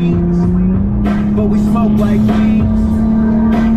But we smoke like weed.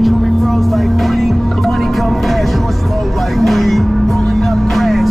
Jewelry froze like bling. Money come fast, short slow like weed. Rolling up grass,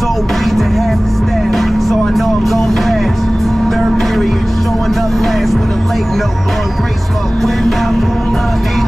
so weed to half the staff. So I know I'm gon' pass. Third period, showing up last with a late note, blowing great smoke. When I pull up,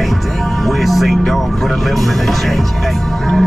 day. We're say dog, put a little in the J. Hey,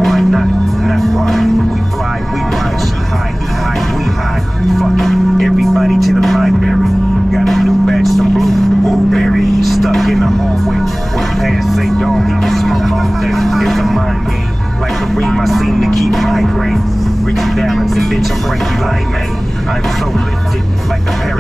why not? Not why. We fly, we ride, she high, he high, we high. Fuck it. Everybody to the library. Got a new batch, some blue, blueberry. Stuck in the hallway. One pass say dog, he can smoke all day. It's a mind game. Like Kareem, I seem to keep migraines. Ricky Balance and bitch, I'm Frankie Lymon. I'm so lifted like a parachuter.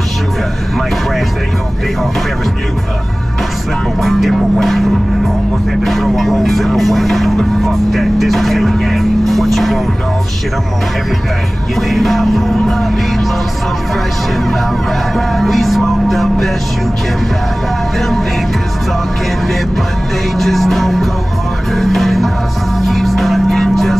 Shit, I'm on everything. You? I pull up, love so fresh and I ride. We smoke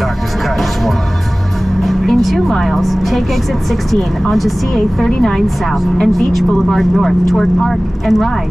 doctor's. In two miles, take exit 16 onto CA 39 South and Beach Boulevard North toward Park and Ride.